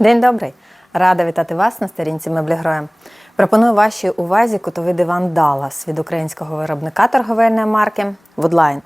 День добрий! Рада вітати вас на сторінці Меблігроєм. Пропоную вашій увазі кутовий диван Dallas від українського виробника торговельної марки Woodline.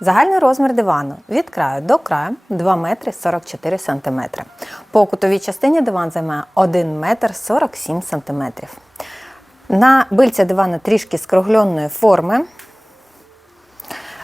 Загальний розмір дивану від краю до краю 2 метри 44 сантиметри. По кутовій частині диван займає 1 метр 47 сантиметрів. На бильці дивану трішки скругленої форми.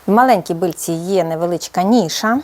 В маленькій бильці є невеличка ніша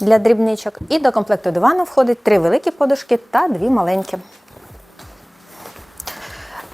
для дрібничок. І до комплекту дивану входить три великі подушки та дві маленькі.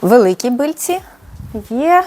Великі бильці є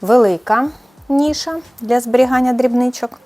велика ніша для зберігання дрібничок.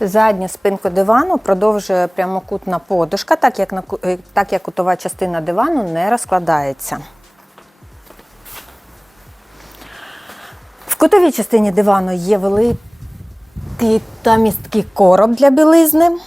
Задню спинку дивану продовжує прямокутна подушка, так як, е, так як кутова частина дивану не розкладається. В кутовій частині дивану є великий та місткий короб для білизни.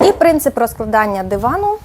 І принцип розкладання дивану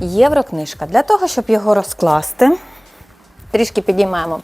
єврокнижка. Для того, щоб його розкласти, трішки підіймаємо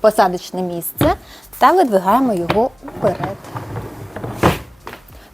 посадочне місце та видвигаємо його вперед.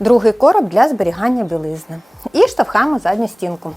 Другий короб для зберігання білизни. І штовхаємо задню стінку.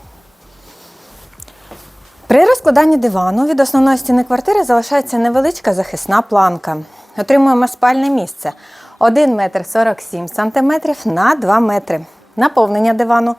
При розкладанні дивану від основної стіни квартири залишається невеличка захисна планка. Отримуємо спальне місце 1 метр 47 сантиметрів на 2 метри. Наповнення дивану,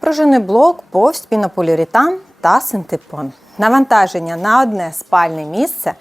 пружинний блок, повсть, пінополіуретан та синтепон. Навантаження на одне спальне місце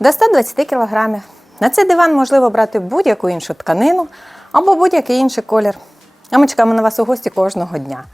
до 120 кг. На цей диван можливо брати будь-яку іншу тканину або будь-який інший колір. А ми чекаємо на вас у гості кожного дня.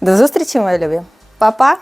До зустрічі, мої любі! Па-па!